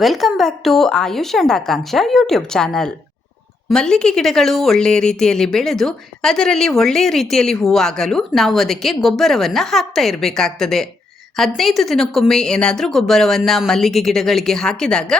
Welcome back to Ayush and Akanksha YouTube channel. ಮಲ್ಲಿಗೆ ಗಿಡಗಳು ಒಳ್ಳೆಯ ರೀತಿಯಲ್ಲಿ ಬೆಳೆದು, ಅದರಲ್ಲಿ ಒಳ್ಳೆಯ ರೀತಿಯಲ್ಲಿ ಹೂವಾಗಲು ನಾವು ಅದಕ್ಕೆ ಗೊಬ್ಬರವನ್ನು ಹಾಕ್ತಾ ಇರಬೇಕಾಗ್ತದೆ. ಹದಿನೈದು ದಿನಕ್ಕೊಮ್ಮೆ ಏನಾದರೂ ಗೊಬ್ಬರವನ್ನು ಮಲ್ಲಿಗೆ ಗಿಡಗಳಿಗೆ ಹಾಕಿದಾಗ,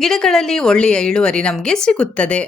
ಗಿಡಗಳಲ್ಲಿ ಒಳ್ಳೆಯ ಇಳುವರಿ ನಮಗೆ ಸಿಗುತ್ತದೆ.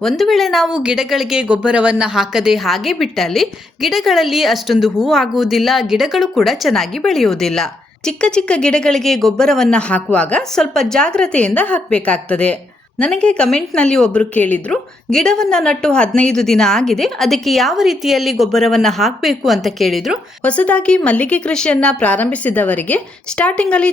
ಒಂದು ವೇಳೆ ನಾವು ಗಿಡಗಳಿಗೆ ಗೊಬ್ಬರವನ್ನು ಹಾಕದೆ ಹಾಗೆ ಬಿಟ್ಟಲ್ಲಿ ಗಿಡಗಳಲ್ಲಿ ಅಷ್ಟೊಂದು ಹೂವು ಆಗುವುದಿಲ್ಲ ಗಿಡಗಳು ಕೂಡ ಚೆನ್ನಾಗಿ ಬೆಳೆಯುವುದಿಲ್ಲ. ಚಿಕ್ಕ ಚಿಕ್ಕ ಗಿಡಗಳಿಗೆ ಗೊಬ್ಬರವನ್ನು ಹಾಕುವಾಗ ಸ್ವಲ್ಪ ಜಾಗ್ರತೆಯಿಂದ ಹಾಕಬೇಕಾಗ್ತದೆ. ನನಗೆ ಕಮೆಂಟ್ನಲ್ಲಿ ಒಬ್ಬರು ಕೇಳಿದ್ರು, ಗಿಡವನ್ನು ನಟ್ಟು ಹದಿನೈದು ದಿನ ಆಗಿದೆ, ಅದಕ್ಕೆ ಯಾವ ರೀತಿಯಲ್ಲಿ ಗೊಬ್ಬರವನ್ನು ಹಾಕಬೇಕು ಅಂತ ಕೇಳಿದ್ರು. ಹೊಸದಾಗಿ ಮಲ್ಲಿಗೆ ಕೃಷಿಯನ್ನ ಪ್ರಾರಂಭಿಸಿದವರಿಗೆ ಸ್ಟಾರ್ಟಿಂಗ್ ಅಲ್ಲಿ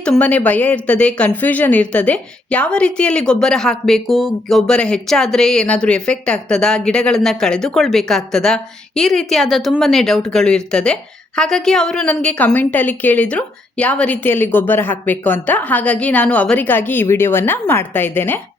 ತುಂಬಾನೇ ಭಯ ಇರ್ತದೆ ಕನ್ಫ್ಯೂಷನ್ ಇರ್ತದೆ. ಯಾವ ರೀತಿಯಲ್ಲಿ ಗೊಬ್ಬರ ಹಾಕಬೇಕು, ಗೊಬ್ಬರ ಹೆಚ್ಚಾದ್ರೆ ಏನಾದರೂ ಎಫೆಕ್ಟ್ ಆಗ್ತದಾ, ಗಿಡಗಳನ್ನ ಕಳೆದುಕೊಳ್ಬೇಕಾಗ್ತದಾ, ಈ ರೀತಿಯಾದ ತುಂಬಾನೇ ಡೌಟ್ಗಳು ಇರ್ತದೆ. ಹಾಗಾಗಿ ಅವರು ನನಗೆ ಕಮೆಂಟಲ್ಲಿ ಕೇಳಿದ್ರು, ಯಾವ ರೀತಿಯಲ್ಲಿ ಗೊಬ್ಬರ ಹಾಕಬೇಕು ಅಂತ. ಹಾಗಾಗಿ ನಾನು ಅವರಿಗಾಗಿ ಈ ವಿಡಿಯೋವನ್ನು ಮಾಡ್ತಾ ಇದ್ದೇನೆ.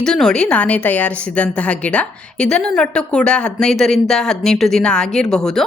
ಇದು ನೋಡಿ ನಾನೇ ತಯಾರಿಸಿದಂತಹ ಗಿಡ. ಇದನ್ನು ನಟ್ಟು ಕೂಡ ಹದಿನೈದರಿಂದ ಹದಿನೆಂಟು ದಿನ ಆಗಿರಬಹುದು.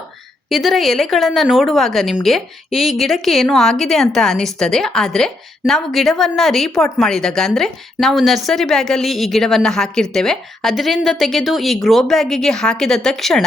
ಇದರ ಎಲೆಗಳನ್ನು ನೋಡುವಾಗ ನಿಮಗೆ ಈ ಗಿಡಕ್ಕೆ ಏನೋ ಆಗಿದೆ ಅಂತ ಅನಿಸ್ತದೆ. ಆದರೆ ನಾವು ಗಿಡವನ್ನು ರೀಪಾಟ್ ಮಾಡಿದಾಗ, ಅಂದರೆ ನಾವು ನರ್ಸರಿ ಬ್ಯಾಗಲ್ಲಿ ಈ ಗಿಡವನ್ನು ಹಾಕಿರ್ತೇವೆ. ಅದರಿಂದ ತೆಗೆದು ಈ ಗ್ರೋ ಬ್ಯಾಗಿಗೆ ಹಾಕಿದ ತಕ್ಷಣ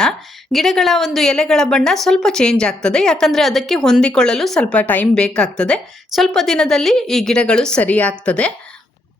ಗಿಡಗಳ ಒಂದು ಎಲೆಗಳ ಬಣ್ಣ ಸ್ವಲ್ಪ ಚೇಂಜ್ ಆಗ್ತದೆ. ಯಾಕಂದರೆ ಅದಕ್ಕೆ ಹೊಂದಿಕೊಳ್ಳಲು ಸ್ವಲ್ಪ ಟೈಮ್ ಬೇಕಾಗ್ತದೆ. ಸ್ವಲ್ಪ ದಿನದಲ್ಲಿ ಈ ಗಿಡಗಳು ಸರಿಯಾಗ್ತದೆ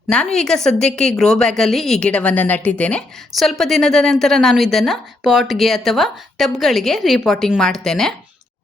ನಾನು ಈಗ ಸದ್ಯಕ್ಕೆ ಗ್ರೋ ಬ್ಯಾಗಲ್ಲಿ ಈ ಗಿಡವನ್ನು ನಟ್ಟಿದ್ದೇನೆ. ಸ್ವಲ್ಪ ದಿನದ ನಂತರ ನಾನು ಇದನ್ನು ಪಾಟ್ಗೆ ಅಥವಾ ಟಬ್ಗಳಿಗೆ ರೀಪಾಟಿಂಗ್ ಮಾಡ್ತೇನೆ.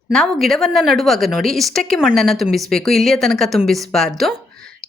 ನಾವು ಗಿಡವನ್ನು ನಡುವಾಗ ನೋಡಿ ಇಷ್ಟಕ್ಕೆ ಮಣ್ಣನ್ನು ತುಂಬಿಸಬೇಕು. ಇಲ್ಲಿಯ ತನಕ ತುಂಬಿಸಬಾರ್ದು.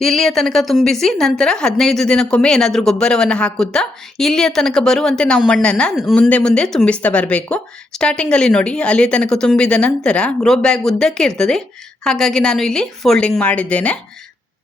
ಇಲ್ಲಿಯ ತನಕ ತುಂಬಿಸಿ ನಂತರ ಹದಿನೈದು ದಿನಕ್ಕೊಮ್ಮೆ ಏನಾದರೂ ಗೊಬ್ಬರವನ್ನು ಹಾಕುತ್ತಾ ಇಲ್ಲಿಯ ತನಕ ಬರುವಂತೆ ನಾವು ಮಣ್ಣನ್ನು ಮುಂದೆ ಮುಂದೆ ತುಂಬಿಸ್ತಾ ಬರಬೇಕು. ಸ್ಟಾರ್ಟಿಂಗಲ್ಲಿ ನೋಡಿ, ಅಲ್ಲಿಯ ತನಕ ತುಂಬಿದ ನಂತರ ಗ್ರೋ ಬ್ಯಾಗ್ ಉದ್ದಕ್ಕೆ ಇರ್ತದೆ. ಹಾಗಾಗಿ ನಾನು ಇಲ್ಲಿ ಫೋಲ್ಡಿಂಗ್ ಮಾಡಿದ್ದೇನೆ.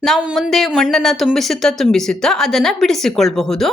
ನಾವು ಮುಂದೆ ಮಣ್ಣನ್ನು ತುಂಬಿಸುತ್ತಾ ತುಂಬಿಸುತ್ತಾ ಅದನ್ನು ಬಿಡಿಸಿಕೊಳ್ಬಹುದು.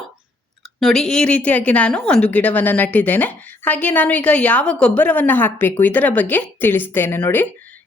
ನೋಡಿ, ಈ ರೀತಿಯಾಗಿ ನಾನು ಒಂದು ಗಿಡವನ್ನು ನಟ್ಟಿದ್ದೇನೆ. ಹಾಗೆ ನಾನು ಈಗ ಯಾವ ಗೊಬ್ಬರವನ್ನು ಹಾಕಬೇಕು ಇದರ ಬಗ್ಗೆ ತಿಳಿಸ್ತೇನೆ ನೋಡಿ.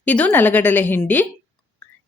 ಇದು ನಲಗಡಲೆ ಹಿಂಡಿ,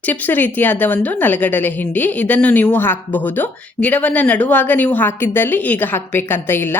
ಚಿಪ್ಸ್ ರೀತಿಯಾದ ಒಂದು ನಲಗಡಲೆ ಹಿಂಡಿ. ಇದನ್ನು ನೀವು ಹಾಕಬಹುದು. ಗಿಡವನ್ನು ನಡುವಾಗ ನೀವು ಹಾಕಿದ್ದಲ್ಲಿ ಈಗ ಹಾಕಬೇಕಂತ ಇಲ್ಲ.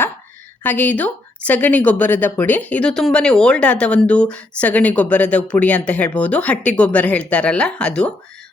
ಹಾಗೆ ಇದು ಸಗಣಿ ಗೊಬ್ಬರದ ಪುಡಿ. ಇದು ತುಂಬಾನೇ ಓಲ್ಡ್ ಆದ ಒಂದು ಸಗಣಿ ಗೊಬ್ಬರದ ಪುಡಿ ಅಂತ ಹೇಳ್ಬೋದು ಹಟ್ಟಿ ಗೊಬ್ಬರ ಹೇಳ್ತಾರಲ್ಲ ಅದು.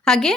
ಹಾಗೆ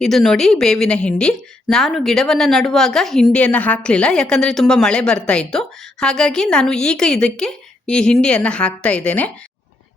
ಇದು ನೋಡಿ ಬೇವಿನ ಹಿಂಡಿ. ನಾನು ಗಿಡವನ್ನು ನಡುವಾಗ ಹಿಂಡಿಯನ್ನು ಹಾಕಲಿಲ್ಲ, ಯಾಕಂದರೆ ತುಂಬ ಮಳೆ ಬರ್ತಾ ಇತ್ತು. ಹಾಗಾಗಿ ನಾನು ಈಗ ಇದಕ್ಕೆ ಈ ಹಿಂಡಿಯನ್ನು ಹಾಕ್ತಾ ಇದ್ದೇನೆ.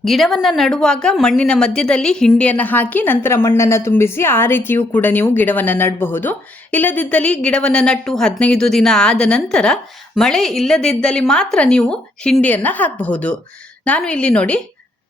ಗಿಡವನ್ನು ನಡುವಾಗ ಮಣ್ಣಿನ ಮಧ್ಯದಲ್ಲಿ ಹಿಂಡಿಯನ್ನು ಹಾಕಿ ನಂತರ ಮಣ್ಣನ್ನು ತುಂಬಿಸಿ ಆ ರೀತಿಯೂ ಕೂಡ ನೀವು ಗಿಡವನ್ನು ನಡಬಹುದು. ಇಲ್ಲದಿದ್ದಲ್ಲಿ ಗಿಡವನ್ನು ನಟ್ಟು ಹದಿನೈದು ದಿನ ಆದ ನಂತರ ಮಳೆ ಇಲ್ಲದಿದ್ದಲ್ಲಿ ಮಾತ್ರ ನೀವು ಹಿಂಡಿಯನ್ನು ಹಾಕಬಹುದು. ನಾನು ಇಲ್ಲಿ ನೋಡಿ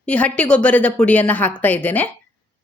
ಈ ಹಟ್ಟಿ ಗೊಬ್ಬರದ ಪುಡಿಯನ್ನು ಹಾಕ್ತಾ ಇದ್ದೇನೆ.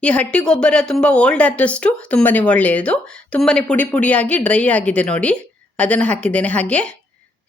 ಈ ಹಟ್ಟಿ ಗೊಬ್ಬರ ತುಂಬ ಓಲ್ಡ್ ಆದಷ್ಟು ತುಂಬಾ ಒಳ್ಳೆಯದು. ತುಂಬಾ ಪುಡಿ ಪುಡಿಯಾಗಿ ಡ್ರೈ ಆಗಿದೆ ನೋಡಿ. ಅದನ್ನು ಹಾಕಿದ್ದೇನೆ ಹಾಗೆ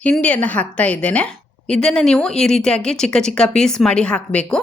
ಹಿಂಡಿಯನ್ನು ಹಾಕ್ತಾ ಇದ್ದೇನೆ. ಇದನ್ನು ನೀವು ಈ ರೀತಿಯಾಗಿ ಚಿಕ್ಕ ಚಿಕ್ಕ ಪೀಸ್ ಮಾಡಿ ಹಾಕಬೇಕು.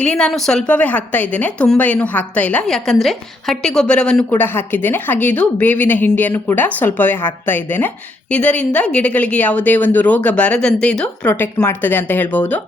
ಇಲ್ಲಿ ನಾನು ಸ್ವಲ್ಪವೇ ಹಾಕ್ತಾ ಇದ್ದೇನೆ, ತುಂಬ ಏನು ಹಾಕ್ತಾ ಇಲ್ಲ. ಯಾಕಂದರೆ ಹಟ್ಟಿ ಗೊಬ್ಬರವನ್ನು ಕೂಡ ಹಾಕಿದ್ದೇನೆ. ಹಾಗೆ ಇದು ಬೇವಿನ ಹಿಂಡಿಯನ್ನು ಕೂಡ ಸ್ವಲ್ಪವೇ ಹಾಕ್ತಾ ಇದ್ದೇನೆ. ಇದರಿಂದ ಗಿಡಗಳಿಗೆ ಯಾವುದೇ ಒಂದು ರೋಗ ಬರದಂತೆ ಇದು ಪ್ರೊಟೆಕ್ಟ್ ಮಾಡ್ತದೆ ಅಂತ ಹೇಳ್ಬಹುದು.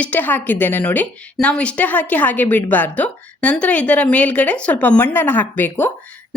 ಇಷ್ಟೇ ಹಾಕಿದ್ದೇನೆ ನೋಡಿ. ನಾವು ಇಷ್ಟೇ ಹಾಕಿ ಹಾಗೆ ಬಿಡಬಾರ್ದು. ನಂತರ ಇದರ ಮೇಲ್ಗಡೆ ಸ್ವಲ್ಪ ಮಣ್ಣನ್ನು ಹಾಕಬೇಕು.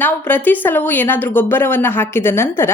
ನಾವು ಪ್ರತಿ ಸಲವೂ ಏನಾದರೂ ಗೊಬ್ಬರವನ್ನು ಹಾಕಿದ ನಂತರ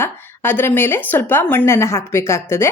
ಅದರ ಮೇಲೆ ಸ್ವಲ್ಪ ಮಣ್ಣನ್ನು ಹಾಕಬೇಕಾಗ್ತದೆ.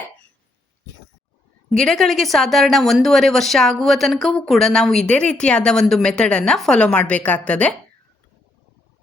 ಗಿಡಗಳಿಗೆ ಸಾಧಾರಣ ಒಂದೂವರೆ ವರ್ಷ ಆಗುವ ತನಕವೂ ಕೂಡ ನಾವು ಇದೇ ರೀತಿಯಾದ ಒಂದು ಮೆಥಡನ್ನು ಫಾಲೋ ಮಾಡಬೇಕಾಗ್ತದೆ.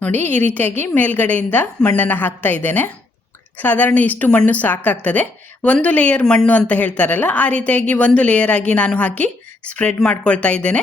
ನೋಡಿ, ಈ ರೀತಿಯಾಗಿ ಮೇಲ್ಗಡೆಯಿಂದ ಮಣ್ಣನ್ನು ಹಾಕ್ತಾ ಇದ್ದೇನೆ. ಸಾಧಾರಣ ಇಷ್ಟು ಮಣ್ಣು ಸಾಕಾಗ್ತದೆ. ಒಂದು ಲೇಯರ್ ಮಣ್ಣು ಅಂತ ಹೇಳ್ತಾರಲ್ಲ, ಆ ರೀತಿಯಾಗಿ ಒಂದು ಲೇಯರ್ ಆಗಿ ನಾನು ಹಾಕಿ ಸ್ಪ್ರೆಡ್ ಮಾಡ್ಕೊಳ್ತಾ ಇದ್ದೇನೆ.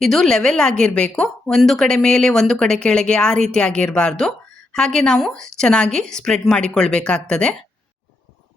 ಇದು ಲೆವೆಲ್ ಆಗಿರಬೇಕು. ಒಂದು ಕಡೆ ಮೇಲೆ, ಒಂದು ಕಡೆ ಕೆಳಗೆ ಆ ರೀತಿ ಆಗಿರಬಾರ್ದು. ಹಾಗೆ ನಾವು ಚೆನ್ನಾಗಿ ಸ್ಪ್ರೆಡ್ ಮಾಡಿಕೊಳ್ಬೇಕಾಗ್ತದೆ.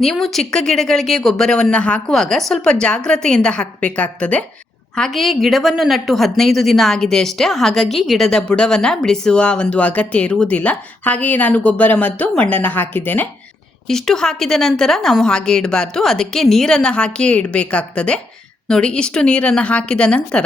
ನೀವು ಚಿಕ್ಕ ಗಿಡಗಳಿಗೆ ಗೊಬ್ಬರವನ್ನು ಹಾಕುವಾಗ ಸ್ವಲ್ಪ ಜಾಗ್ರತೆಯಿಂದ ಹಾಕಬೇಕಾಗ್ತದೆ. ಹಾಗೆಯೇ ಗಿಡವನ್ನು ನಟ್ಟು ಹದಿನೈದು ದಿನ ಆಗಿದೆ ಅಷ್ಟೇ, ಹಾಗಾಗಿ ಗಿಡದ ಬುಡವನ್ನು ಬಿಡಿಸುವ ಒಂದು ಅಗತ್ಯ ಇರುವುದಿಲ್ಲ. ಹಾಗೆಯೇ ನಾನು ಗೊಬ್ಬರ ಮತ್ತು ಮಣ್ಣನ್ನು ಹಾಕಿದ್ದೇನೆ. ಇಷ್ಟು ಹಾಕಿದ ನಂತರ ನಾವು ಹಾಗೆ ಇಡಬಾರ್ದು, ಅದಕ್ಕೆ ನೀರನ್ನು ಹಾಕಿಯೇ ಇಡಬೇಕಾಗ್ತದೆ. ನೋಡಿ, ಇಷ್ಟು ನೀರನ್ನು ಹಾಕಿದ ನಂತರ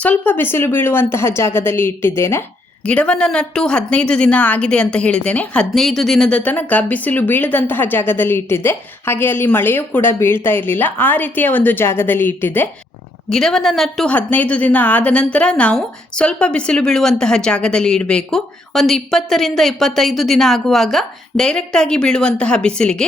ಸ್ವಲ್ಪ ಬಿಸಿಲು ಬೀಳುವಂತಹ ಜಾಗದಲ್ಲಿ ಇಟ್ಟಿದ್ದೇನೆ. ಗಿಡವನ್ನು ನಟ್ಟು ಹದಿನೈದು ದಿನ ಆಗಿದೆ ಅಂತ ಹೇಳಿದ್ದೇನೆ. ಹದಿನೈದು ದಿನದ ತನಕ ಬಿಸಿಲು ಬೀಳದಂತಹ ಜಾಗದಲ್ಲಿ ಇಟ್ಟಿದ್ದೆ. ಹಾಗೆ ಅಲ್ಲಿ ಮಳೆಯೂ ಕೂಡ ಬೀಳ್ತಾ ಇರಲಿಲ್ಲ. ಆ ರೀತಿಯ ಒಂದು ಜಾಗದಲ್ಲಿ ಇಟ್ಟಿದ್ದೆ. ಗಿಡವನ್ನು ನಟ್ಟು ಹದಿನೈದು ದಿನ ಆದ ನಂತರ ನಾವು ಸ್ವಲ್ಪ ಬಿಸಿಲು ಬೀಳುವಂತಹ ಜಾಗದಲ್ಲಿ ಇಡಬೇಕು. ಒಂದು ಇಪ್ಪತ್ತರಿಂದ ಇಪ್ಪತ್ತೈದು ದಿನ ಆಗುವಾಗ ಡೈರೆಕ್ಟಾಗಿ ಬೀಳುವಂತಹ ಬಿಸಿಲಿಗೆ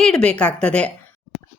ಇಡಬೇಕಾಗ್ತದೆ.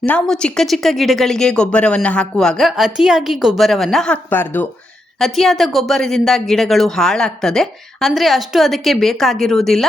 ನಾವು ಚಿಕ್ಕ ಚಿಕ್ಕ ಗಿಡಗಳಿಗೆ ಗೊಬ್ಬರವನ್ನು ಹಾಕುವಾಗ ಅತಿಯಾಗಿ ಗೊಬ್ಬರವನ್ನು ಹಾಕಬಾರ್ದು. ಅತಿಯಾದ ಗೊಬ್ಬರದಿಂದ ಗಿಡಗಳು ಹಾಳಾಗ್ತದೆ. ಅಂದರೆ ಅಷ್ಟು ಅದಕ್ಕೆ ಬೇಕಾಗಿರುವುದಿಲ್ಲ.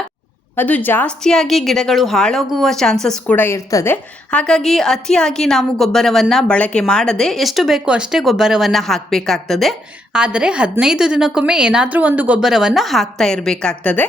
ಅದು ಜಾಸ್ತಿಯಾಗಿ ಗಿಡಗಳು ಹಾಳಾಗುವ ಚಾನ್ಸಸ್ ಕೂಡ ಇರ್ತದೆ. ಹಾಗಾಗಿ ಅತಿಯಾಗಿ ನಾವು ಗೊಬ್ಬರವನ್ನು ಬಳಕೆ ಮಾಡದೆ ಎಷ್ಟು ಬೇಕೋ ಅಷ್ಟೇ ಗೊಬ್ಬರವನ್ನು ಹಾಕಬೇಕಾಗ್ತದೆ. ಆದರೆ ಹದಿನೈದು ದಿನಕ್ಕೊಮ್ಮೆ ಏನಾದರೂ ಒಂದು ಗೊಬ್ಬರವನ್ನು ಹಾಕ್ತಾ ಇರಬೇಕಾಗ್ತದೆ.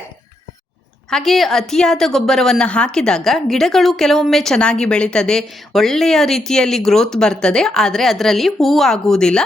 ಹಾಗೆ ಅತಿಯಾದ ಗೊಬ್ಬರವನ್ನು ಹಾಕಿದಾಗ ಗಿಡಗಳು ಕೆಲವೊಮ್ಮೆ ಚೆನ್ನಾಗಿ ಬೆಳೀತದೆ, ಒಳ್ಳೆಯ ರೀತಿಯಲ್ಲಿ ಗ್ರೋತ್ ಬರ್ತದೆ, ಆದರೆ ಅದರಲ್ಲಿ ಹೂವು ಆಗುವುದಿಲ್ಲ.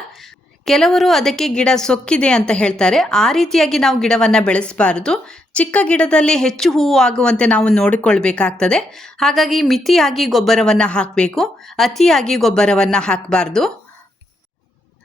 ಕೆಲವರು ಅದಕ್ಕೆ ಗಿಡ ಸೊಕ್ಕಿದೆ ಅಂತ ಹೇಳ್ತಾರೆ. ಆ ರೀತಿಯಾಗಿ ನಾವು ಗಿಡವನ್ನು ಬೆಳೆಸಬಾರದು. ಚಿಕ್ಕ ಗಿಡದಲ್ಲಿ ಹೆಚ್ಚು ಹೂವು ಆಗುವಂತೆ ನಾವು ನೋಡಿಕೊಳ್ಬೇಕಾಗ್ತದೆ. ಹಾಗಾಗಿ ಮಿತಿಯಾಗಿ ಗೊಬ್ಬರವನ್ನು ಹಾಕಬೇಕು. ಅತಿಯಾಗಿ ಗೊಬ್ಬರವನ್ನು ಹಾಕಬಾರ್ದು.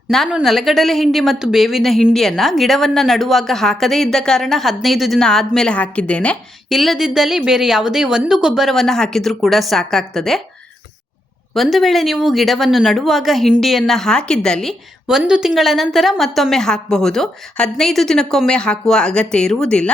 ನಾನು ನೆಲಗಡಲೆ ಹಿಂಡಿ ಮತ್ತು ಬೇವಿನ ಹಿಂಡಿಯನ್ನು ಗಿಡವನ್ನು ನಡುವಾಗ ಹಾಕದೇ ಇದ್ದ ಕಾರಣ ಹದಿನೈದು ದಿನ ಆದಮೇಲೆ ಹಾಕಿದ್ದೇನೆ. ಇಲ್ಲದಿದ್ದಲ್ಲಿ ಬೇರೆ ಯಾವುದೇ ಒಂದು ಗೊಬ್ಬರವನ್ನು ಹಾಕಿದರೂ ಕೂಡ ಸಾಕಾಗ್ತದೆ. ಒಂದು ವೇಳೆ ನೀವು ಗಿಡವನ್ನು ನಡುವಾಗ ಹಿಂಡಿಯನ್ನು ಹಾಕಿದ್ದಲ್ಲಿ ಒಂದು ತಿಂಗಳ ನಂತರ ಮತ್ತೊಮ್ಮೆ ಹಾಕಬಹುದು. ಹದಿನೈದು ದಿನಕ್ಕೊಮ್ಮೆ ಹಾಕುವ ಅಗತ್ಯ ಇರುವುದಿಲ್ಲ.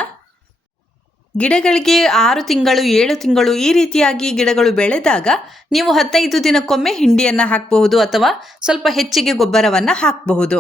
ಗಿಡಗಳಿಗೆ ಆರು ತಿಂಗಳು, ಏಳು ತಿಂಗಳು ಈ ರೀತಿಯಾಗಿ ಗಿಡಗಳು ಬೆಳೆದಾಗ ನೀವು ಹದಿನೈದು ದಿನಕ್ಕೊಮ್ಮೆ ಹಿಂಡಿಯನ್ನು ಹಾಕಬಹುದು ಅಥವಾ ಸ್ವಲ್ಪ ಹೆಚ್ಚಿಗೆ ಗೊಬ್ಬರವನ್ನು ಹಾಕಬಹುದು.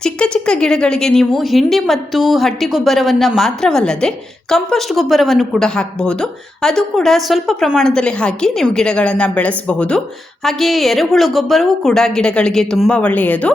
ಚಿಕ್ಕ ಚಿಕ್ಕ ಗಿಡಗಳಿಗೆ ನೀವು ಹಿಂಡಿ ಮತ್ತು ಹಟ್ಟಿ ಗೊಬ್ಬರವನ್ನು ಮಾತ್ರವಲ್ಲದೆ ಕಂಪೋಸ್ಟ್ ಗೊಬ್ಬರವನ್ನು ಕೂಡ ಹಾಕಬಹುದು. ಅದು ಕೂಡ ಸ್ವಲ್ಪ ಪ್ರಮಾಣದಲ್ಲಿ ಹಾಕಿ ನೀವು ಗಿಡಗಳನ್ನು ಬೆಳೆಸಬಹುದು. ಹಾಗೆಯೇ ಎರೆಹುಳು ಗೊಬ್ಬರವೂ ಕೂಡ ಗಿಡಗಳಿಗೆ ತುಂಬ ಒಳ್ಳೆಯದು.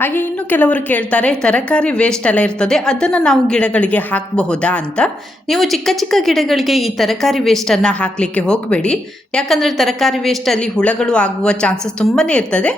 ಹಾಗೆ ಇನ್ನು ಕೆಲವರು ಕೇಳ್ತಾರೆ, ತರಕಾರಿ ವೇಸ್ಟ್ ಎಲ್ಲ ಇರ್ತದೆ, ಅದನ್ನು ನಾವು ಗಿಡಗಳಿಗೆ ಹಾಕಬಹುದಾ ಅಂತ. ನೀವು ಚಿಕ್ಕ ಚಿಕ್ಕ ಗಿಡಗಳಿಗೆ ಈ ತರಕಾರಿ ವೇಸ್ಟನ್ನು ಹಾಕಲಿಕ್ಕೆ ಹೋಗಬೇಡಿ. ಯಾಕಂದರೆ ತರಕಾರಿ ವೇಸ್ಟಲ್ಲಿ ಹುಳಗಳು ಆಗುವ ಚಾನ್ಸಸ್ ತುಂಬಾನೇ ಇರ್ತದೆ.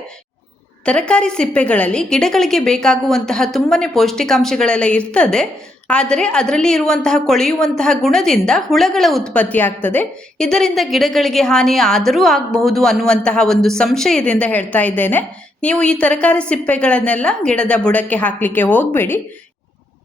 ತರಕಾರಿ ಸಿಪ್ಪೆಗಳಲ್ಲಿ ಗಿಡಗಳಿಗೆ ಬೇಕಾಗುವಂತಹ ತುಂಬನೇ ಪೌಷ್ಟಿಕಾಂಶಗಳೆಲ್ಲ ಇರ್ತದೆ. ಆದರೆ ಅದರಲ್ಲಿ ಇರುವಂತಹ ಕೊಳೆಯುವಂತಹ ಗುಣದಿಂದ ಹುಳಗಳ ಉತ್ಪತ್ತಿ ಆಗ್ತದೆ. ಇದರಿಂದ ಗಿಡಗಳಿಗೆ ಹಾನಿ ಆದರೂ ಆಗಬಹುದು ಅನ್ನುವಂತಹ ಒಂದು ಸಂಶಯದಿಂದ ಹೇಳ್ತಾ ಇದ್ದೇನೆ. ನೀವು ಈ ತರಕಾರಿ ಸಿಪ್ಪೆಗಳನ್ನೆಲ್ಲ ಗಿಡದ ಬುಡಕ್ಕೆ ಹಾಕಲಿಕ್ಕೆ ಹೋಗಬೇಡಿ.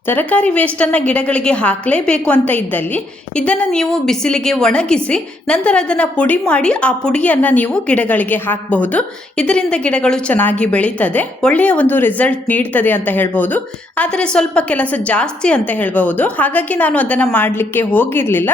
ತರಕಾರಿ ವೇಸ್ಟನ್ನು ಗಿಡಗಳಿಗೆ ಹಾಕಲೇಬೇಕು ಅಂತ ಇದ್ದಲ್ಲಿ ಇದನ್ನು ನೀವು ಬಿಸಿಲಿಗೆ ಒಣಗಿಸಿ ನಂತರ ಅದನ್ನು ಪುಡಿ ಮಾಡಿ ಆ ಪುಡಿಯನ್ನು ನೀವು ಗಿಡಗಳಿಗೆ ಹಾಕಬಹುದು. ಇದರಿಂದ ಗಿಡಗಳು ಚೆನ್ನಾಗಿ ಬೆಳೀತದೆ, ಒಳ್ಳೆಯ ಒಂದು ರಿಸಲ್ಟ್ ನೀಡ್ತದೆ ಅಂತ ಹೇಳ್ಬೋದು ಆದರೆ ಸ್ವಲ್ಪ ಕೆಲಸ ಜಾಸ್ತಿ ಅಂತ ಹೇಳ್ಬಹುದು. ಹಾಗಾಗಿ ನಾನು ಅದನ್ನು ಮಾಡಲಿಕ್ಕೆ ಹೋಗಿರಲಿಲ್ಲ.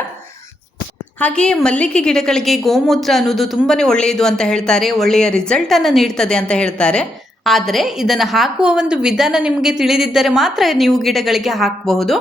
ಹಾಗೆಯೇ ಮಲ್ಲಿಗೆ ಗಿಡಗಳಿಗೆ ಗೋಮೂತ್ರ ಅನ್ನೋದು ತುಂಬಾ ಒಳ್ಳೆಯದು ಅಂತ ಹೇಳ್ತಾರೆ, ಒಳ್ಳೆಯ ರಿಸಲ್ಟನ್ನು ನೀಡ್ತದೆ ಅಂತ ಹೇಳ್ತಾರೆ. ಆದರೆ ಇದನ್ನು ಹಾಕುವ ಒಂದು ವಿಧಾನ ನಿಮಗೆ ತಿಳಿದಿದ್ದರೆ ಮಾತ್ರ ನೀವು ಗಿಡಗಳಿಗೆ ಹಾಕಬಹುದು.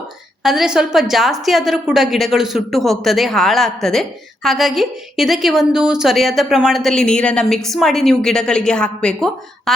ಅಂದರೆ ಸ್ವಲ್ಪ ಜಾಸ್ತಿ ಆದರೂ ಕೂಡ ಗಿಡಗಳು ಸುಟ್ಟು ಹೋಗ್ತದೆ, ಹಾಳಾಗ್ತದೆ. ಹಾಗಾಗಿ ಇದಕ್ಕೆ ಒಂದು ಸರಿಯಾದ ಪ್ರಮಾಣದಲ್ಲಿ ನೀರನ್ನು ಮಿಕ್ಸ್ ಮಾಡಿ ನೀವು ಗಿಡಗಳಿಗೆ ಹಾಕಬೇಕು.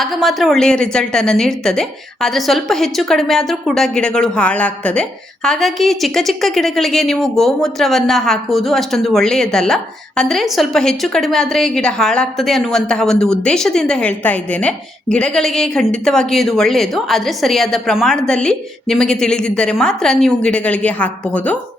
ಆಗ ಮಾತ್ರ ಒಳ್ಳೆಯ ರಿಸಲ್ಟನ್ನು ನೀಡ್ತದೆ. ಆದರೆ ಸ್ವಲ್ಪ ಹೆಚ್ಚು ಕಡಿಮೆ ಆದರೂ ಕೂಡ ಗಿಡಗಳು ಹಾಳಾಗ್ತದೆ. ಹಾಗಾಗಿ ಚಿಕ್ಕ ಚಿಕ್ಕ ಗಿಡಗಳಿಗೆ ನೀವು ಗೋಮೂತ್ರವನ್ನು ಹಾಕುವುದು ಅಷ್ಟೊಂದು ಒಳ್ಳೆಯದಲ್ಲ. ಅಂದರೆ ಸ್ವಲ್ಪ ಹೆಚ್ಚು ಕಡಿಮೆ ಆದರೆ ಗಿಡ ಹಾಳಾಗ್ತದೆ ಅನ್ನುವಂತಹ ಒಂದು ಉದ್ದೇಶದಿಂದ ಹೇಳ್ತಾ ಇದ್ದೇನೆ. ಗಿಡಗಳಿಗೆ ಖಂಡಿತವಾಗಿಯೂ ಇದು ಒಳ್ಳೆಯದು. ಆದರೆ ಸರಿಯಾದ ಪ್ರಮಾಣದಲ್ಲಿ ನಿಮಗೆ ತಿಳಿದಿದ್ದರೆ ಮಾತ್ರ ನೀವು ಗಿಡಗಳಿಗೆ ಹಾಕಬಹುದು.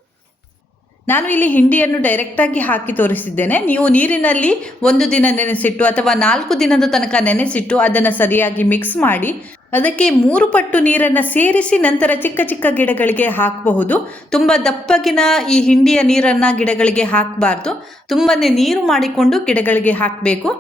ನಾನು ಇಲ್ಲಿ ಹಿಂಡಿಯನ್ನು ಡೈರೆಕ್ಟಾಗಿ ಹಾಕಿ ತೋರಿಸಿದ್ದೇನೆ. ನೀವು ನೀರಿನಲ್ಲಿ ಒಂದು ದಿನ ನೆನೆಸಿಟ್ಟು ಅಥವಾ ನಾಲ್ಕು ದಿನದ ತನಕ ನೆನೆಸಿಟ್ಟು ಅದನ್ನು ಸರಿಯಾಗಿ ಮಿಕ್ಸ್ ಮಾಡಿ, ಅದಕ್ಕೆ ಮೂರು ಪಟ್ಟು ನೀರನ್ನು ಸೇರಿಸಿ ನಂತರ ಚಿಕ್ಕ ಚಿಕ್ಕ ಗಿಡಗಳಿಗೆ ಹಾಕಬಹುದು. ತುಂಬ ದಪ್ಪಗಿನ ಈ ಹಿಂಡಿಯ ನೀರನ್ನು ಗಿಡಗಳಿಗೆ ಹಾಕಬಾರ್ದು. ತುಂಬನೇ ನೀರು ಮಾಡಿಕೊಂಡು ಗಿಡಗಳಿಗೆ ಹಾಕಬೇಕು.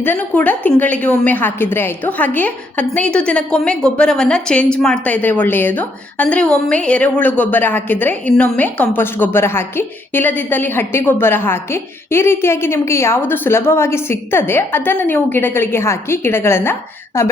ಇದನ್ನು ಕೂಡ ತಿಂಗಳಿಗೆ ಒಮ್ಮೆ ಹಾಕಿದರೆ ಆಯಿತು. ಹಾಗೆ ಹದಿನೈದು ದಿನಕ್ಕೊಮ್ಮೆ ಗೊಬ್ಬರವನ್ನು ಚೇಂಜ್ ಮಾಡ್ತಾ ಇದ್ರೆ ಒಳ್ಳೆಯದು. ಅಂದರೆ ಒಮ್ಮೆ ಎರೆಹುಳು ಗೊಬ್ಬರ ಹಾಕಿದರೆ ಇನ್ನೊಮ್ಮೆ ಕಂಪೋಸ್ಟ್ ಗೊಬ್ಬರ ಹಾಕಿ, ಇಲ್ಲದಿದ್ದಲ್ಲಿ ಹಟ್ಟಿ ಗೊಬ್ಬರ ಹಾಕಿ, ಈ ರೀತಿಯಾಗಿ ನಿಮಗೆ ಯಾವುದು ಸುಲಭವಾಗಿ ಸಿಗ್ತದೆ ಅದನ್ನು ನೀವು ಗಿಡಗಳಿಗೆ ಹಾಕಿ, ಗಿಡಗಳನ್ನು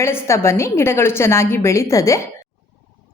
ಬೆಳೆಸ್ತಾ ಬನ್ನಿ. ಗಿಡಗಳು ಚೆನ್ನಾಗಿ ಬೆಳೀತದೆ.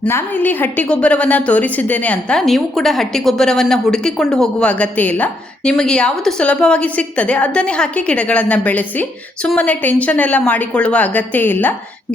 ನಾನು ಇಲ್ಲಿ ಹಟ್ಟಿ ಗೊಬ್ಬರವನ್ನು ತೋರಿಸಿದ್ದೇನೆ ಅಂತ ನೀವು ಕೂಡ ಹಟ್ಟಿ ಗೊಬ್ಬರವನ್ನು ಹುಡುಕಿಕೊಂಡು ಹೋಗುವ ಅಗತ್ಯ ಇಲ್ಲ. ನಿಮಗೆ ಯಾವುದು ಸುಲಭವಾಗಿ ಸಿಗ್ತದೆ ಅದನ್ನೇ ಹಾಕಿ ಗಿಡಗಳನ್ನು ಬೆಳೆಸಿ, ಸುಮ್ಮನೆ ಟೆನ್ಷನ್ ಎಲ್ಲ ಮಾಡಿಕೊಳ್ಳುವ ಅಗತ್ಯ ಇಲ್ಲ.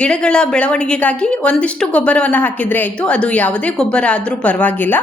ಗಿಡಗಳ ಬೆಳವಣಿಗೆಗಾಗಿ ಒಂದಿಷ್ಟು ಗೊಬ್ಬರವನ್ನು ಹಾಕಿದರೆ ಆಯಿತು, ಅದು ಯಾವುದೇ ಗೊಬ್ಬರ ಆದರೂ ಪರವಾಗಿಲ್ಲ.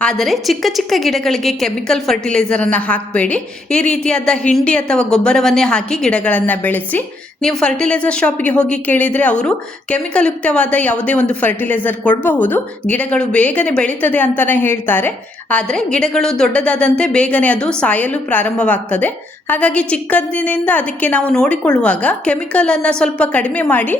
ಆದರೆ ಚಿಕ್ಕ ಚಿಕ್ಕ ಗಿಡಗಳಿಗೆ ಕೆಮಿಕಲ್ ಫರ್ಟಿಲೈಸರನ್ನು ಹಾಕಬೇಡಿ. ಈ ರೀತಿಯಾದ ಹಿಂಡಿ ಅಥವಾ ಗೊಬ್ಬರವನ್ನೇ ಹಾಕಿ ಗಿಡಗಳನ್ನು ಬೆಳೆಸಿ ನೀವು ಫರ್ಟಿಲೈಸರ್ ಶಾಪ್ಗೆ ಹೋಗಿ ಕೇಳಿದರೆ ಅವರು ಕೆಮಿಕಲ್ ಯುಕ್ತವಾದ ಯಾವುದೇ ಒಂದು ಫರ್ಟಿಲೈಸರ್ ಕೊಡಬಹುದು. ಗಿಡಗಳು ಬೇಗನೆ ಬೆಳೀತದೆ ಅಂತಲೇ ಹೇಳ್ತಾರೆ. ಆದರೆ ಗಿಡಗಳು ದೊಡ್ಡದಾದಂತೆ ಬೇಗನೆ ಅದು ಸಾಯಲು ಪ್ರಾರಂಭವಾಗ್ತದೆ. ಹಾಗಾಗಿ ಚಿಕ್ಕಂದಿನಿಂದ ಅದಕ್ಕೆ ನಾವು ನೋಡಿಕೊಳ್ಳುವಾಗ ಕೆಮಿಕಲನ್ನು ಸ್ವಲ್ಪ ಕಡಿಮೆ ಮಾಡಿ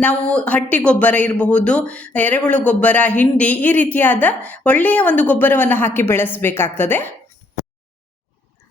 ನಾವು ಹಟ್ಟಿ ಗೊಬ್ಬರ ಇರಬಹುದು, ಎರೆಹುಳು ಗೊಬ್ಬರ, ಹಿಂಡಿ ಈ ರೀತಿಯಾದ ಒಳ್ಳೆಯ ಒಂದು ಗೊಬ್ಬರವನ್ನು ಹಾಕಿ ಬೆಳೆಸಬೇಕಾಗ್ತದೆ.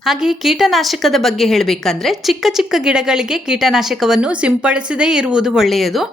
ಹಾಗೆ ಕೀಟನಾಶಕದ ಬಗ್ಗೆ ಹೇಳಬೇಕಂದ್ರೆ ಚಿಕ್ಕ ಚಿಕ್ಕ ಗಿಡಗಳಿಗೆ ಕೀಟನಾಶಕವನ್ನು ಸಿಂಪಡಿಸದೇ ಇರುವುದು ಒಳ್ಳೆಯದು.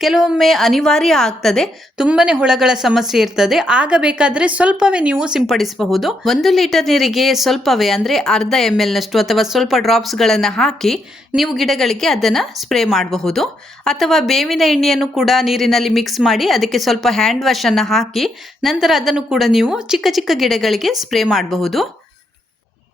ಕೆಲವೊಮ್ಮೆ ಅನಿವಾರ್ಯ ಆಗ್ತದೆ, ತುಂಬನೇ ಹುಳಗಳ ಸಮಸ್ಯೆ ಇರ್ತದೆ. ಆಗ ಬೇಕಾದ್ರೆ ಸ್ವಲ್ಪವೇ ನೀವು ಸಿಂಪಡಿಸಬಹುದು. ಒಂದು ಲೀಟರ್ ನೀರಿಗೆ ಸ್ವಲ್ಪವೇ, ಅಂದ್ರೆ ಅರ್ಧ ಎಂ ಎಲ್ ನಷ್ಟು ಅಥವಾ ಸ್ವಲ್ಪ ಡ್ರಾಪ್ಸ್ ಗಳನ್ನ ಹಾಕಿ ನೀವು ಗಿಡಗಳಿಗೆ ಅದನ್ನ ಸ್ಪ್ರೇ ಮಾಡಬಹುದು. ಅಥವಾ ಬೇವಿನ ಎಣ್ಣೆಯನ್ನು ಕೂಡ ನೀರಿನಲ್ಲಿ ಮಿಕ್ಸ್ ಮಾಡಿ ಅದಕ್ಕೆ ಸ್ವಲ್ಪ ಹ್ಯಾಂಡ್ ವಾಶ್ ಅನ್ನ ಹಾಕಿ ನಂತರ ಅದನ್ನು ಕೂಡ ನೀವು ಚಿಕ್ಕ ಚಿಕ್ಕ ಗಿಡಗಳಿಗೆ ಸ್ಪ್ರೇ ಮಾಡಬಹುದು.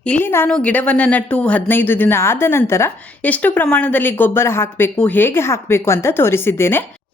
ಇಲ್ಲಿ ನಾನು ಗಿಡವನ್ನು ನಟ್ಟು ಹದಿನೈದು ದಿನ ಆದ ನಂತರ ಎಷ್ಟು ಪ್ರಮಾಣದಲ್ಲಿ ಗೊಬ್ಬರ ಹಾಕಬೇಕು, ಹೇಗೆ ಹಾಕಬೇಕು ಅಂತ ತೋರಿಸಿದ್ದೇನೆ.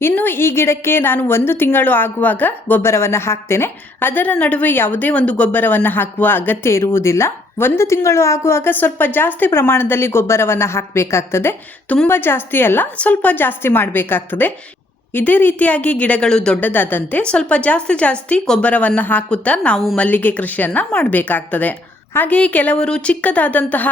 ಇನ್ನು ಈ ಗಿಡಕ್ಕೆ ನಾನು ಒಂದು ತಿಂಗಳು ಆಗುವಾಗ ಗೊಬ್ಬರವನ್ನು ಹಾಕ್ತೇನೆ. ಅದರ ನಡುವೆ ಯಾವುದೇ ಒಂದು ಗೊಬ್ಬರವನ್ನು ಹಾಕುವ ಅಗತ್ಯ ಇರುವುದಿಲ್ಲ. ಒಂದು ತಿಂಗಳು ಆಗುವಾಗ ಸ್ವಲ್ಪ ಜಾಸ್ತಿ ಪ್ರಮಾಣದಲ್ಲಿ ಗೊಬ್ಬರವನ್ನು ಹಾಕಬೇಕಾಗ್ತದೆ. ತುಂಬ ಜಾಸ್ತಿ ಅಲ್ಲ, ಸ್ವಲ್ಪ ಜಾಸ್ತಿ ಮಾಡಬೇಕಾಗ್ತದೆ. ಇದೇ ರೀತಿಯಾಗಿ ಗಿಡಗಳು ದೊಡ್ಡದಾದಂತೆ ಸ್ವಲ್ಪ ಜಾಸ್ತಿ ಜಾಸ್ತಿ ಗೊಬ್ಬರವನ್ನು ಹಾಕುತ್ತಾ ನಾವು ಮಲ್ಲಿಗೆ ಕೃಷಿಯನ್ನು ಮಾಡಬೇಕಾಗ್ತದೆ. ಹಾಗೆಯೇ ಕೆಲವರು ಚಿಕ್ಕದಾದಂತಹ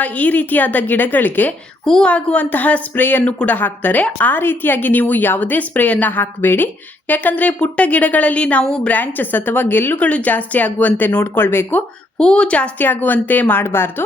ಈ ರೀತಿಯಾದ ಗಿಡಗಳಿಗೆ ಹೂ ಆಗುವಂತಹ ಸ್ಪ್ರೇಯನ್ನು ಕೂಡ ಹಾಕ್ತಾರೆ. ಆ ರೀತಿಯಾಗಿ ನೀವು ಯಾವುದೇ ಸ್ಪ್ರೇಯನ್ನು ಹಾಕಬೇಡಿ. ಯಾಕಂದ್ರೆ ಪುಟ್ಟ ಗಿಡಗಳಲ್ಲಿ ನಾವು ಬ್ರಾಂಚಸ್ ಅಥವಾ ಗೆಲ್ಲುಗಳು ಜಾಸ್ತಿ ಆಗುವಂತೆ ನೋಡ್ಕೊಳ್ಬೇಕು. ಹೂವು ಜಾಸ್ತಿ ಆಗುವಂತೆ ಮಾಡಬಾರ್ದು.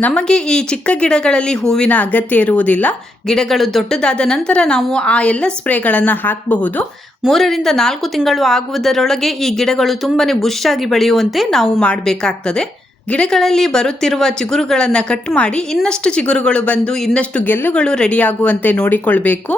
ನಮಗೆ ಈ ಚಿಕ್ಕ ಗಿಡಗಳಲ್ಲಿ ಹೂವಿನ ಅಗತ್ಯ ಇರುವುದಿಲ್ಲ. ಗಿಡಗಳು ದೊಡ್ಡದಾದ ನಂತರ ನಾವು ಆ ಎಲ್ಲ ಸ್ಪ್ರೇಗಳನ್ನು ಹಾಕಬಹುದು. ಮೂರರಿಂದ ನಾಲ್ಕು ತಿಂಗಳು ಆಗುವುದರೊಳಗೆ ಈ ಗಿಡಗಳು ತುಂಬಾನೇ ಬುಷ್ ಆಗಿ ಬೆಳೆಯುವಂತೆ ನಾವು ಮಾಡಬೇಕಾಗ್ತದೆ. ಗಿಡಗಳಲ್ಲಿ ಬರುತ್ತಿರುವ ಚಿಗುರುಗಳನ್ನು ಕಟ್ ಮಾಡಿ ಇನ್ನಷ್ಟು ಚಿಗುರುಗಳು ಬಂದು ಇನ್ನಷ್ಟು ಗೆಲ್ಲುಗಳು ರೆಡಿಯಾಗುವಂತೆ ನೋಡಿಕೊಳ್ಬೇಕು.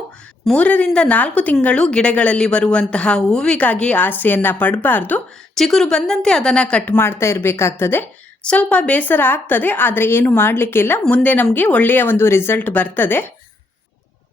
ಮೂರರಿಂದ ನಾಲ್ಕು ತಿಂಗಳು ಗಿಡಗಳಲ್ಲಿ ಬರುವಂತಹ ಹೂವಿಗಾಗಿ ಆಸೆಯನ್ನ ಪಡಬಾರ್ದು. ಚಿಗುರು ಬಂದಂತೆ ಅದನ್ನ ಕಟ್ ಮಾಡ್ತಾ ಇರಬೇಕಾಗ್ತದೆ. ಸ್ವಲ್ಪ ಬೇಸರ ಆಗ್ತದೆ, ಆದರೆ ಏನು ಮಾಡಲಿಕ್ಕಿಲ್ಲ ಮುಂದೆ ನಮಗೆ ಒಳ್ಳೆಯ ಒಂದು ರಿಸಲ್ಟ್ ಬರ್ತದೆ.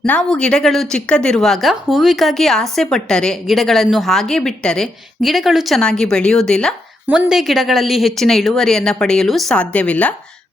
ನಾವು ಗಿಡಗಳು ಚಿಕ್ಕದಿರುವಾಗ ಹೂವಿಗಾಗಿ ಆಸೆ ಪಟ್ಟರೆ, ಗಿಡಗಳನ್ನು ಹಾಗೆ ಬಿಟ್ಟರೆ ಗಿಡಗಳು ಚೆನ್ನಾಗಿ ಬೆಳೆಯುವುದಿಲ್ಲ ಮುಂದೆ ಗಿಡಗಳಲ್ಲಿ ಹೆಚ್ಚಿನ ಇಳುವರಿಯನ್ನು ಪಡೆಯಲು ಸಾಧ್ಯವಿಲ್ಲ.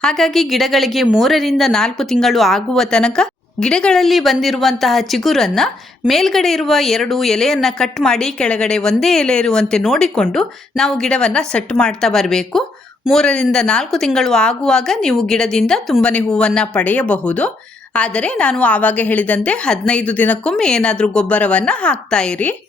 ಹಾಗಾಗಿ ಗಿಡಗಳಿಗೆ ಮೂರರಿಂದ ನಾಲ್ಕು ತಿಂಗಳು ಆಗುವ ತನಕ ಗಿಡಗಳಲ್ಲಿ ಬಂದಿರುವಂತಹ ಚಿಗುರನ್ನ ಮೇಲ್ಗಡೆ ಇರುವ ಎರಡು ಎಲೆಯನ್ನ ಕಟ್ ಮಾಡಿ ಕೆಳಗಡೆ ಒಂದೇ ಎಲೆ ಇರುವಂತೆ ನೋಡಿಕೊಂಡು ನಾವು ಗಿಡವನ್ನ ಸೆಟ್ ಮಾಡ್ತಾ ಬರಬೇಕು. ಮೂರರಿಂದ ನಾಲ್ಕು ತಿಂಗಳು ಆಗುವಾಗ ನೀವು ಗಿಡದಿಂದ ತುಂಬನೇ ಹೂವನ್ನ ಪಡೆಯಬಹುದು. ಆದರೆ ನಾನು ಆವಾಗ ಹೇಳಿದಂತೆ ಹದಿನೈದು ದಿನಕ್ಕೊಮ್ಮೆ ಏನಾದರೂ ಗೊಬ್ಬರವನ್ನ ಹಾಕ್ತಾ ಇರಿ.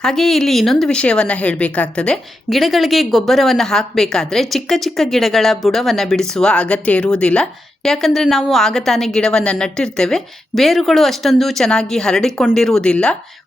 ಹಾಗೆ ಇಲ್ಲಿ ಇನ್ನೊಂದು ವಿಷಯವನ್ನ ಹೇಳಬೇಕಾಗ್ತದೆ. ಗಿಡಗಳಿಗೆ ಗೊಬ್ಬರವನ್ನು ಹಾಕಬೇಕಾದ್ರೆ ಚಿಕ್ಕ ಚಿಕ್ಕ ಗಿಡಗಳ ಬುಡವನ್ನು ಬಿಡಿಸುವ ಅಗತ್ಯ ಇರುವುದಿಲ್ಲ. ಯಾಕಂದ್ರೆ ನಾವು ಆಗ ತಾನೇ ಗಿಡವನ್ನು ನಟ್ಟಿರ್ತೇವೆ. ಬೇರುಗಳು ಅಷ್ಟೊಂದು ಚೆನ್ನಾಗಿ ಹರಡಿಕೊಂಡಿರುವುದಿಲ್ಲ.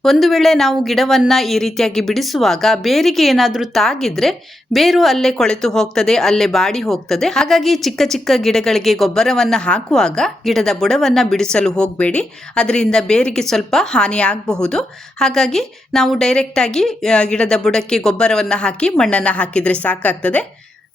ಒಂದು ವೇಳೆ ನಾವು ಗಿಡವನ್ನು ಈ ರೀತಿಯಾಗಿ ಬಿಡಿಸುವಾಗ ಬೇರಿಗೆ ಏನಾದರೂ ತಾಗಿದ್ರೆ ಬೇರು ಅಲ್ಲೇ ಕೊಳೆತು ಹೋಗ್ತದೆ, ಅಲ್ಲೇ ಬಾಡಿ ಹೋಗ್ತದೆ. ಹಾಗಾಗಿ ಚಿಕ್ಕ ಚಿಕ್ಕ ಗಿಡಗಳಿಗೆ ಗೊಬ್ಬರವನ್ನು ಹಾಕುವಾಗ ಗಿಡದ ಬುಡವನ್ನು ಬಿಡಿಸಲು ಹೋಗಬೇಡಿ. ಅದರಿಂದ ಬೇರಿಗೆ ಸ್ವಲ್ಪ ಹಾನಿ ಆಗಬಹುದು. ಹಾಗಾಗಿ ನಾವು ಡೈರೆಕ್ಟಾಗಿ ಗಿಡದ ಬುಡಕ್ಕೆ ಗೊಬ್ಬರವನ್ನು ಹಾಕಿ ಮಣ್ಣನ್ನು ಹಾಕಿದರೆ ಸಾಕಾಗ್ತದೆ.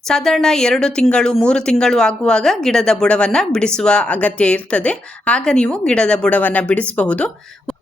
ಸಾಧಾರಣ ಎರಡು ತಿಂಗಳು, ಮೂರು ತಿಂಗಳು ಆಗುವಾಗ ಗಿಡದ ಬುಡವನ್ನ ಬಿಡಿಸುವ ಅಗತ್ಯ ಇರ್ತದೆ. ಆಗ ನೀವು ಗಿಡದ ಬುಡವನ್ನ ಬಿಡಿಸಬಹುದು.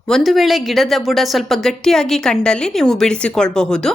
ಒಂದು ವೇಳೆ ಗಿಡದ ಬುಡ ಸ್ವಲ್ಪ ಗಟ್ಟಿಯಾಗಿ ಕಂಡಲ್ಲಿ ನೀವು ಬಿಡಿಸಿಕೊಳ್ಳಬಹುದು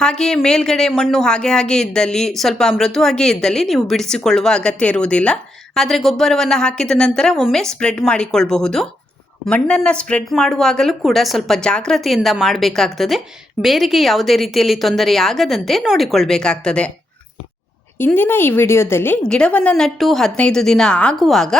ಹಾಗೆಯೇ ಮೇಲ್ಗಡೆ ಮಣ್ಣು ಹಾಗೆ ಹಾಗೆ ಇದ್ದಲ್ಲಿ, ಸ್ವಲ್ಪ ಮೃದುವಾಗೇ ಇದ್ದಲ್ಲಿ ನೀವು ಬಿಡಿಸಿಕೊಳ್ಳುವ ಅಗತ್ಯ ಇರುವುದಿಲ್ಲ. ಆದರೆ ಗೊಬ್ಬರವನ್ನು ಹಾಕಿದ ನಂತರ ಒಮ್ಮೆ ಸ್ಪ್ರೆಡ್ ಮಾಡಿಕೊಳ್ಳಬಹುದು ಮಣ್ಣನ್ನು ಸ್ಪ್ರೆಡ್ ಮಾಡುವಾಗಲೂ ಕೂಡ ಸ್ವಲ್ಪ ಜಾಗ್ರತೆಯಿಂದ ಮಾಡಬೇಕಾಗ್ತದೆ. ಬೇರಿಗೆ ಯಾವುದೇ ರೀತಿಯಲ್ಲಿ ತೊಂದರೆಯಾಗದಂತೆ ನೋಡಿಕೊಳ್ಬೇಕಾಗ್ತದೆ. ಇಂದಿನ ಈ ವಿಡಿಯೋದಲ್ಲಿ ಗಿಡವನ್ನು ನಟ್ಟು ಹದಿನೈದು ದಿನ ಆಗುವಾಗ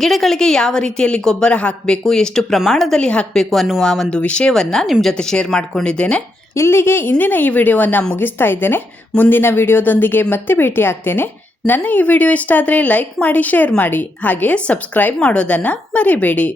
ಗಿಡಗಳಿಗೆ ಯಾವ ರೀತಿಯಲ್ಲಿ ಗೊಬ್ಬರ ಹಾಕಬೇಕು, ಎಷ್ಟು ಪ್ರಮಾಣದಲ್ಲಿ ಹಾಕಬೇಕು ಅನ್ನುವ ಒಂದು ವಿಷಯವನ್ನು ನಿಮ್ಮ ಜೊತೆ ಶೇರ್ ಮಾಡ್ಕೊಂಡಿದ್ದೇನೆ. ಇಲ್ಲಿಗೆ ಇಂದಿನ ಈ ವಿಡಿಯೋವನ್ನು ಮುಗಿಸ್ತಾ ಇದ್ದೇನೆ. ಮುಂದಿನ ವಿಡಿಯೋದೊಂದಿಗೆ ಮತ್ತೆ ಭೇಟಿ ಆಗ್ತೇನೆ. ನನ್ನ ಈ ವಿಡಿಯೋ ಇಷ್ಟ ಆದರೆ ಲೈಕ್ ಮಾಡಿ ಶೇರ್ ಮಾಡಿ, ಹಾಗೆ ಸಬ್ಸ್ಕ್ರೈಬ್ ಮಾಡೋದನ್ನು ಮರಿಬೇಡಿ.